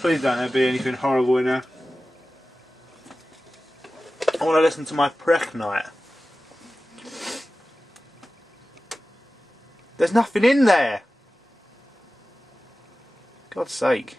Please don't there be anything horrible in there. I want to listen to my Prek night. There's nothing in there. God's sake.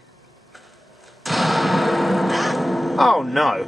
Oh no.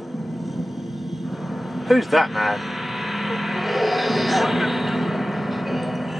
Who's that man?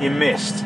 You missed.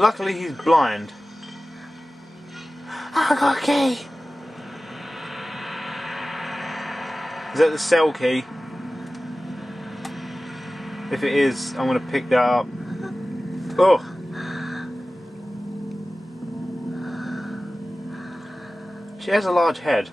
Luckily he's blind. Ah, I got a key! Is that the cell key? If it is, I'm gonna pick that up. Oh! She has a large head.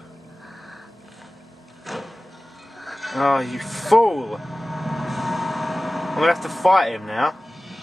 Oh, you fool! I'm gonna have to fight him now.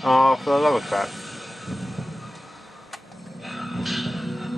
Oh, for the love of crap.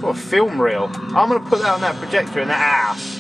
A film reel. I'm gonna put that on that projector in that ass.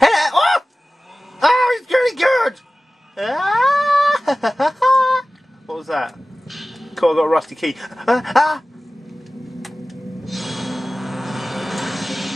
Hello! Oh! oh, he's pretty good! Ah! what was that? Cool, I got a rusty key. Ah! ah.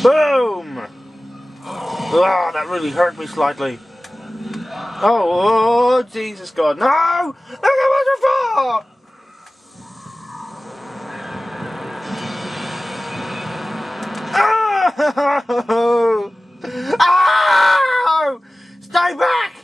Boom! Oh, that really hurt me slightly. Oh, oh Jesus God. No! Look at what Oh! Stay back!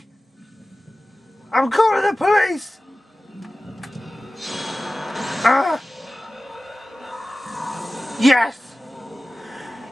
I'm calling the police! Ah! Yes!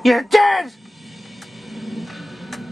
You're dead!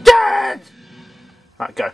Dead! Right, go.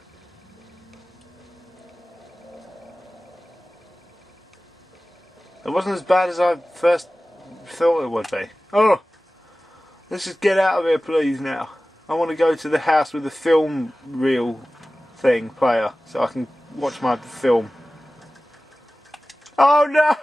It wasn't as bad as I first thought it would be. Oh! Let's just get out of here, please, now. I want to go to the house with the film reel thing player so I can watch my film. Oh no!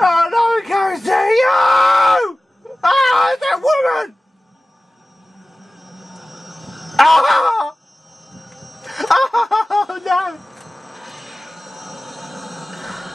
Oh no, it goes to you! Oh, that woman! Oh! Oh no!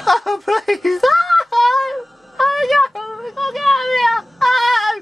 Oh please! Oh! Oh no! It's all get out of here! Oh!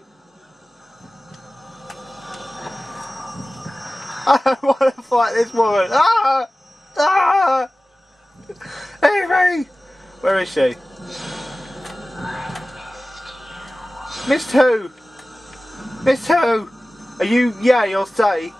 I don't want to fight this woman! Ah! Ah! Avery! Where is she? Miss Who? Miss Who? Are you Yae, or Sae?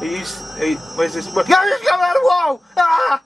Are you, are you where's this? No, just come out of the wall! Ah!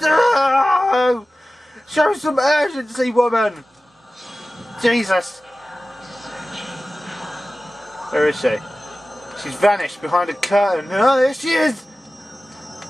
No! Show some urgency, woman! Jesus! Where is she? She's vanished behind a curtain. Oh, there she is!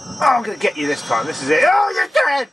Oh, I'm gonna get you this time. This is it. Oh, you're dead!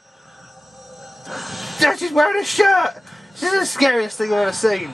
She's wearing a shirt! This is the scariest thing I've ever seen.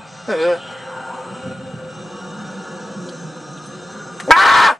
ah!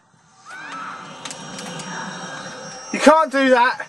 You can't do that!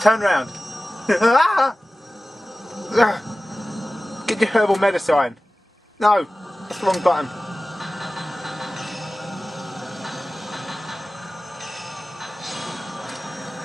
Turn round. Get your herbal medicine. No, that's the wrong button.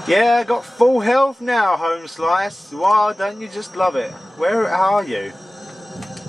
Yeah, I got full health now, Home Slice. Why don't you just love it? Where are you?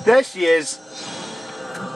There she is.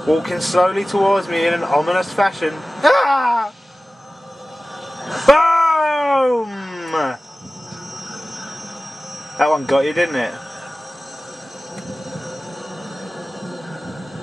Walking slowly towards me in an ominous fashion. Ah! Boom! That one got you, didn't it?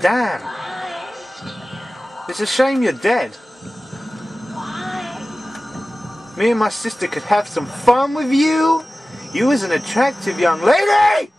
Damn. It's a shame you're dead. Me and my sister could have some fun with you. You was an attractive young lady.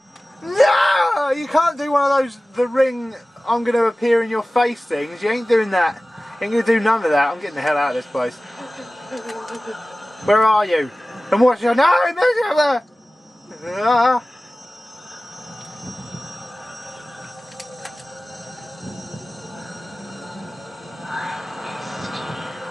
No! You can't do one of those, the ring, I'm going to appear in your face things. You ain't doing that. You ain't going to do none of that. I'm getting the hell out of this place. Where are you? And what's your name? Ah.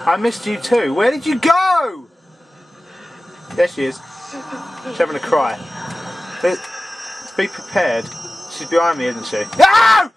I missed you too. Where did you go? There she is. She's having a cry. Be prepared. She's behind me, isn't she? No!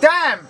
Damn!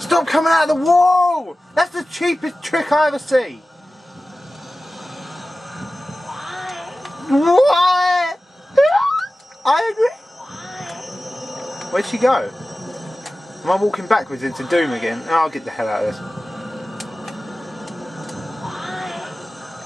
Stop coming out of the wall! That's the cheapest trick I ever see. Why? I agree. Why? Where'd she go? Am I walking backwards into doom again? Oh, I'll get the hell out of this.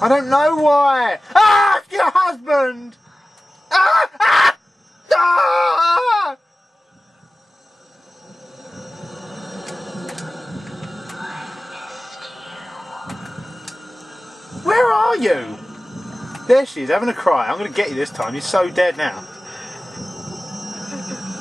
I don't know why. Ah, your husband. Ah, ah, ah! Where are you? There she is, having a cry. I'm going to get you this time. You're so dead now.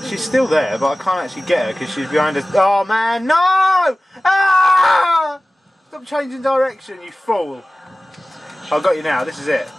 She's still there, but I can't actually get her because she's behind us. Oh man, no! Ah! Stop changing direction, you fool. I got you now. This is it.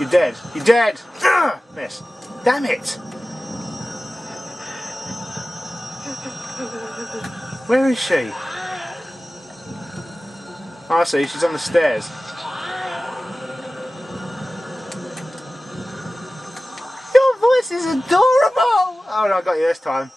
You're dead. You're dead. Ugh! Miss. Damn it. Where is she? Oh, I see. She's on the stairs. Your voice is adorable. Oh, no, I got you this time.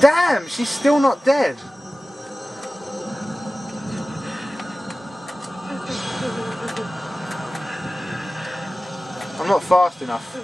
Damn, she's still not dead. I'm not fast enough.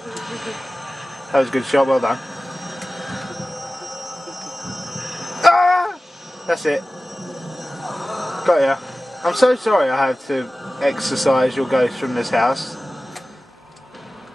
That was a good shot, well done. Ah! That's it. Got ya. I'm so sorry I have to exercise your ghost from this house.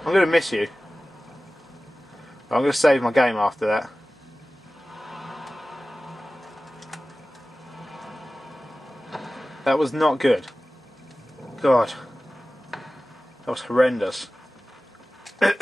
I'm going to miss you. I'm going to save my game after that. That was not good. God. That was horrendous. I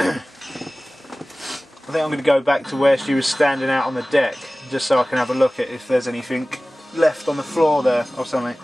think I'm going to go back to where she was standing out on the deck just so I can have a look at if there's anything left on the floor there or something.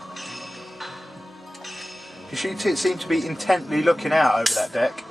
She seemed to be intently looking out over that deck.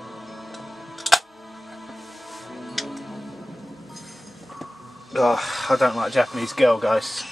Oh, I don't like Japanese girl ghosts.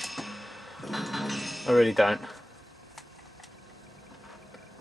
I really don't.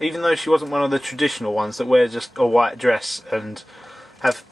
Even though she wasn't one of the traditional ones that wear just a white dress and have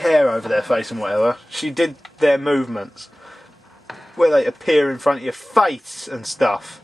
hair over their face and whatever, she did their movements where they appear in front of your face and stuff.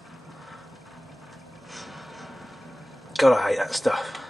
God, I hate that stuff.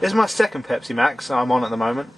This is my second Pepsi Max I'm on at the moment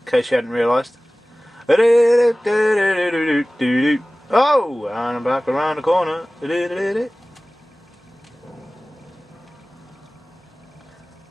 in case you hadn't realised. Oh, and I'm back around the corner.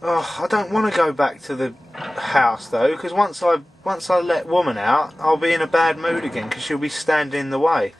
Oh, I don't want to go back to the house though, because once I once I let woman out, I'll be in a bad mood again because she'll be standing in the way.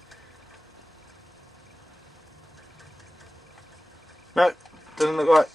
No, doesn't look like.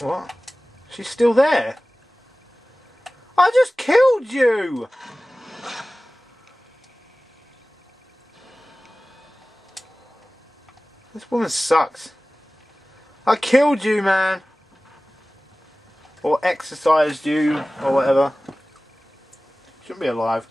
What? She's still there. I just killed you! This woman sucks. I killed you, man! Or exercised you, or whatever. Shouldn't be alive.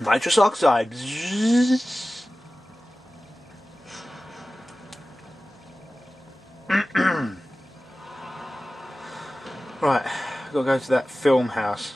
Nitrous oxide. Right, I've got to go to that film house.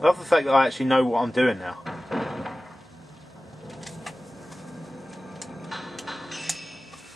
I love the fact that I actually know what I'm doing now.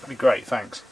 That'd be great, thanks.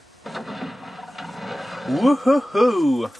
Woohoo!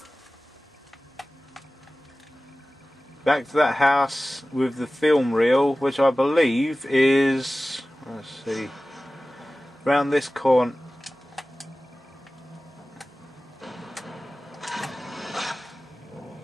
back to that house with the film reel, which I believe is, let's see, around this corner.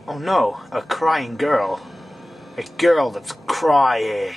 Oh no, a crying girl. A girl that's crying.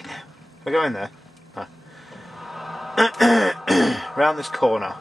I go in there? No. Round this corner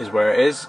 is where it is.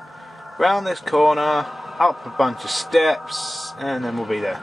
Round this corner up a bunch of steps, and then we'll be there.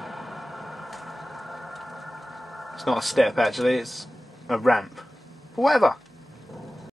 It's not a step actually, it's a ramp. Whatever.